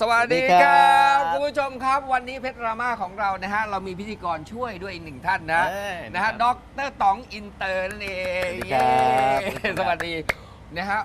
สวัสดีคสวัสดีครัรับบคุณผู้ชมครับ วันนี้เพชรรามาของเรานะฮะ เรามีพิธีกรช่วยด้วยอีกหนึ่งท่านนะเอ้ยนะฮะครับด็อกเตอร์ต๋องอินเตอร์นั่นเองสวัสดีครับ เย้สวัสดีนะฮะ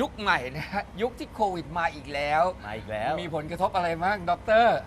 ยุคใหม่นะฮะยุคที่โควิดมาอีกแล้ว มาอีกแล้ว มีผลกระทบอะไรบ้างด็อกเตอร์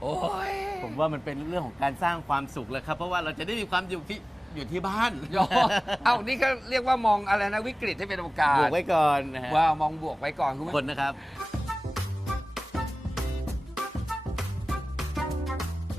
โอ้ย ผมว่ามันเป็นเรื่องของการสร้างความสุขแหล้วครับ เพราะว่าเราจะได้มีความอยู่ที่อยู่ที่บ้านโยเอ้านี่ก็เรียกว่ามองอะไรนะวิกฤตให้เป็นโอกาสบวกไว้ก่อนนะฮะว้าวมองบวกไว้ก่อนคุณผู้ชม คนนะครับ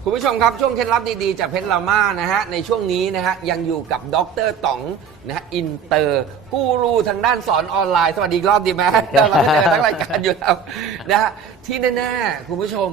คุณผู้ชมครับ ช่วงเคล็ดลับดีๆ จากเพชรลาม่านะฮะในช่วงนี้นะฮะยังอยู่กับดรต๋องนะฮะอินเตอร์กูรูทางด้านสอนออนไลน์ สวัสดีอีกรอบดีไหมเราไม่เจอทั้งรายการอยู่แล้วนะฮะที่แน่ๆคุณผู้ชม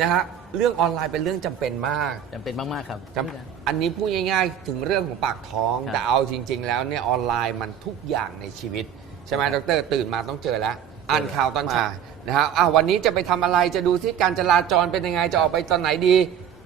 นะฮะเรื่องออนไลน์เป็นเรื่องจำเป็นมากจำเป็นมากๆครับ จำอันนี้พูดง่ายๆ ถึงเรื่องของปากท้อง ครับ แต่เอาจริง ๆ แล้วเนี่ยออนไลน์มันทุกอย่างในชีวิต ใช่ไหมดรตื่นมาต้องเจอแล้ว อ่านข่าวตอนเช้านะฮะอ้าววันนี้จะไปทำอะไรจะดูที่การจราจรเป็นยังไงจะออกไปตอนไหนดี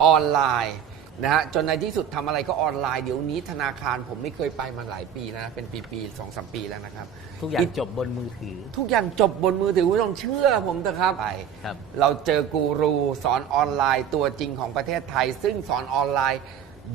ออนไลน์นะฮะจนในที่สุดทำอะไรก็ออนไลน์เดี๋ยวนี้ธนาคารผมไม่เคยไปมาหลายปีแล้วนะเป็นปีๆสองสามปีแล้วนะครับ ทุกอย่างจบบนมือถือ ทุกอย่างจบบนมือถือคุณผู้ชมเชื่อผมเถอะครับไปครับ เราเจอกูรูสอนออนไลน์ตัวจริงของประเทศไทย ซึ่งสอนออนไลน์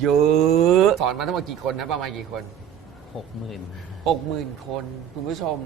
เยอะสอนมาทั้งหมดกี่คนนะประมาณกี่คน60,000 60,000 คน คุณผู้ชม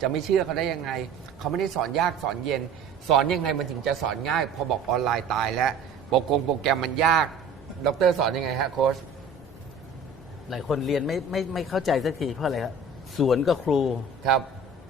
จะไม่เชื่อเขาได้ยังไง เขาไม่ได้สอนยากสอนเย็น สอนยังไงมันถึงจะสอนง่าย พอบอกออนไลน์ตายแล้ว โปรแกรมโปรแกรมมันยากดรสอนยังไงฮะโค้ชหลายคนเรียนไม่ไม่ไม่เข้าใจสักทีเพราะอะไรครับสวนก็ครู ครับ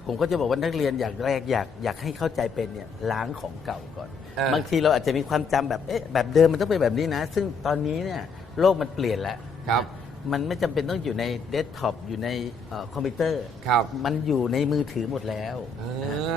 ผมก็จะบอกว่านักเรียนอย่างแรกอยากอยากให้เข้าใจเป็นเนี่ยล้างของเก่าก่อน อ่า บางทีเราอาจจะมีความจำแบบเอ๊ะแบบเดิมมันต้องเป็นแบบนี้นะ ซึ่งตอนนี้เนี่ยโลกมันเปลี่ยนแล้ว ครับ มันไม่จำเป็นต้องอยู่ในเดสก์ท็อปอยู่ในเอ่อคอมพิวเตอร์ครับมันอยู่ในมือถือหมดแล้วอ่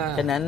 าฉะนั้น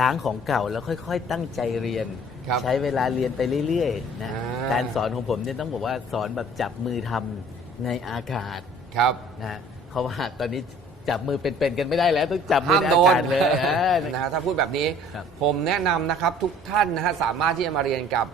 ล้างของเก่าแล้วค่อย ๆ ตั้งใจเรียน ครับใช้เวลาเรียนไปเรื่อยๆนะอ่า การสอนของผมเนี่ยต้องบอกว่าสอนแบบจับมือทำในอากาศ ครับ นะเพราะว่าตอนนี้จับมือเป็นๆกันไม่ได้แล้ว ต้องจับมือห้ามในโดอานกาศเลยอ่า นะฮะถ้าพูดแบบนี้ ครับผมแนะนำนะครับทุกท่านนะฮะสามารถที่จะมาเรียนกับ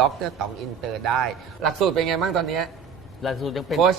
ด็อกเตอร์ต๋องอินเตอร์ได้ หลักสูตรเป็นไงบ้างตอนนี้ หลักสูตรยังเป็น โค้ช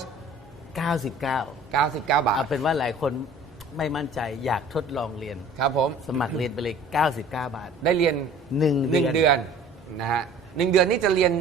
99 99 บาท เอาเป็นว่าหลายคนไม่มั่นใจอยากทดลองเรียน ครับผม สมัครเรียนไปเลย 99 บาท ได้เรียนหนึ่งหนึ่งเดืเดืออนนนะฮะหนึ่งเดือนนี่จะเรียน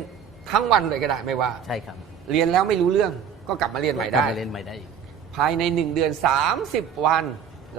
ทั้งวันเลยก็ได้ไม่ว่า ใช่ครับเรียนแล้วไม่รู้เรื่องก็กลับมาเรียนใหม่กลัได้บมาเรียนใหม่ได้อีก ภายใน 1 เดือน 30 วัน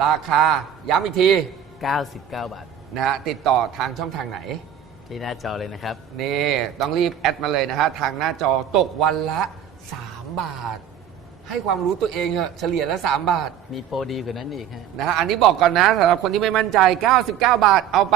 ราคา ย้ำอีกที99 บาท นะฮะติดต่อทางช่องทางไหน ที่หน้าจอเลยนะครับ นี่ต้องรีบแอดมาเลยนะฮะทางหน้าจอตกวันละ 3 บาท ให้ความรู้ตัวเองเถอะเฉลี่ยละ 3 บาทมีโปรดีกว่านั้นอีกฮะ นะฮะอันนี้บอกก่อนนะสำหรับคนที่ไม่มั่นใจ 99 บาทเอาไป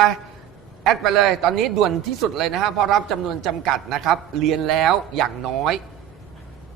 แอดไปเลย ตอนนี้ด่วนที่สุดเลยนะฮะเพราะรับจำนวนจำกัดนะครับ เรียนแล้วอย่างน้อย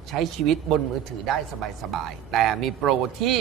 ใช้ชีวิตบนมือถือได้สบายๆ แต่มีโปรที่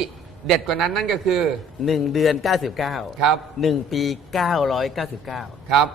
เด็ดกว่านั้นนั่นก็คือ1เดือน 99 ครับ 1 ปี 999 ครับ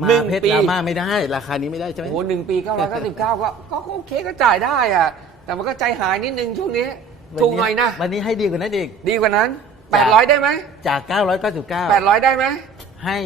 มาหนึ่งเพชรปีดราม่าไม่ได้ ราคานี้ไม่ได้ใช่ไหม โอ้โหหนึ่งปี999ก็ก็ก็โอเคก็จ่ายได้อะแต่มันก็ใจหายนิดนึงช่วงนี้ถูกหน่อยนะ วันนี้ให้ดีกว่านั้นอีก ดีกว่านั้น จ้ะ 800 ได้ไหมจาก 999 800 ได้ไหมให้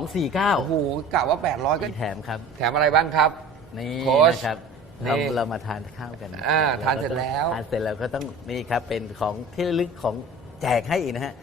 249โอ้โหกะว่า 800 ก็มีแถมครับ แถมอะไรบ้างครับ นี่โค้ชนะครับนี่เราเรามาทานข้าวกันอ่าทานเสร็จแล้ว ทานเสร็จแล้วก็ต้องนี่ครับ เป็นของที่ระลึกของแจกให้อีกนะฮะ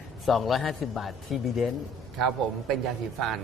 250 บาทที่บีเดน ครับผมเป็นยาสีฟัน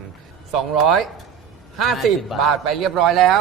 250บาทบาทไปเรียบร้อยแล้ว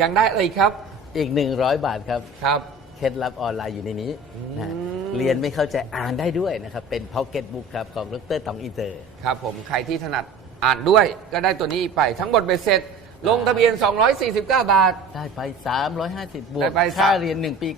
ยังได้อะไรอีกครับอีก 100 บาทครับครับ เคล็ดลับออนไลน์อยู่ในนี้นะอืมเรียนไม่เข้าใจอ่านได้ด้วยนะครับ เป็นพ็อกเก็ตบุ๊กครับของดรต๋องอินเตอร์ ครับผมใครที่ถนัดอ่านด้วยก็ได้ตัวนี้ไปทั้งหมดเบ็ดเสร็จ ลงทะเบียน 249 บาท ได้ไป 350 บวได้กไป ค่าสามเรียน 1 ปี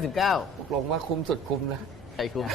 999 ตกลงว่าคุ้มสุดคุ้มนะ ใครคุ้ม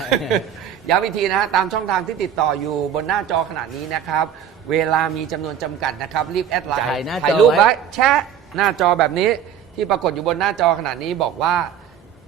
ย้ำอีกทีนะฮะตามช่องทางที่ติดต่ออยู่บนหน้าจอขนาดนี้นะครับ เวลามีจำนวนจำกัดนะครับ รีบแอดไลน์จ่ายหน้าจอถ่ายรูปไว้ ไว้แชะหน้าจอแบบนี้ที่ปรากฏอยู่บนหน้าจอขนาดนี้บอกว่า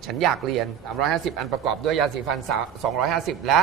ฉันอยากเรียน 350 อันประกอบด้วยยาสีฟัน250 และ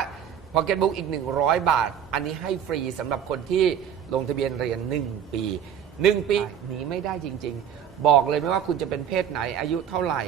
พอ c เก็ตบุ๊กอีก 100 บาท อันนี้ให้ฟรีสำหรับคนที่ลงทะเบียนเรียน 1 ปี 1 ปีหนีไม่ได้จริง ๆ บอกเลยไม่ว่าคุณจะเป็นเพศไหนอายุเท่าไหร่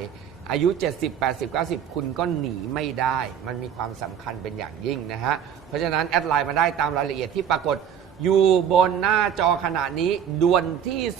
อายุ 70 80 90 คุณก็หนีไม่ได้ มันมีความสำคัญเป็นอย่างยิ่งนะฮะ เพราะฉะนั้นแอดไลน์มาได้ตามรายละเอียดที่ปรากฏอยู่บนหน้าจอขณะนี้ด่วนที่สุด